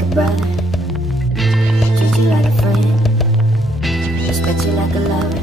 like a brother. Treat you like a friend. Respect you like a lover.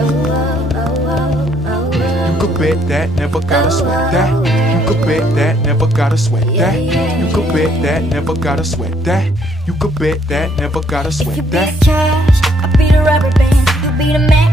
Oh, oh, oh, oh, oh, oh. You could bet that, never gotta sweat that. You could bet that, never gotta sweat eh? that. Eh? You could bet that, never gotta sweat that. You could bet that, never gotta If you sweat that. the cash, I'll be the rubber band. You be the match,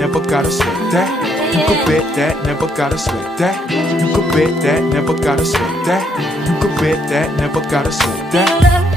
never gotta sweat that. You could bet that, never gotta sweat that. You could bet that, never gotta sweat that. You could bet that, never gotta sweat that. love,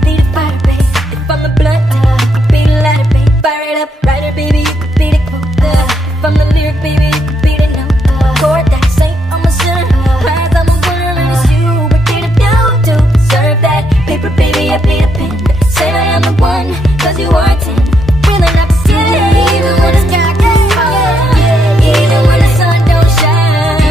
be the fighter, babe. If I'm the blunt, uh, I be the lighter, babe. Fire it up, writer, baby, you could be the quote. If I'm the lyric, baby, you could be the note. Chord that ain't I'm a sinner. I'm a winner, and you. What did to deserve that? Paper, baby, I be the pen.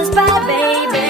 As pie, baby.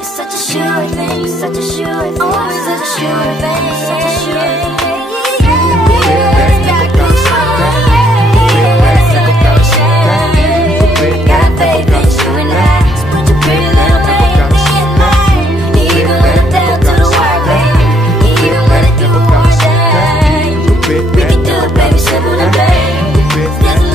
It's such a sure thing, such a sure thing, always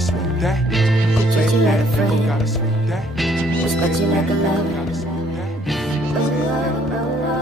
gotta sweat that. You could bet Treat you like a friend. gotta sweat that. Respect bet you like a lover. gotta sweat that. Oh, oh, oh, oh,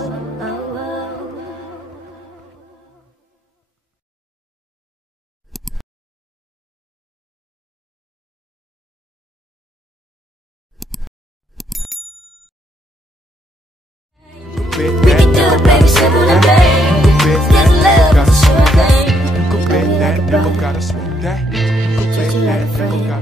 oh, oh.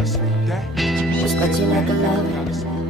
Sweat that. You like a never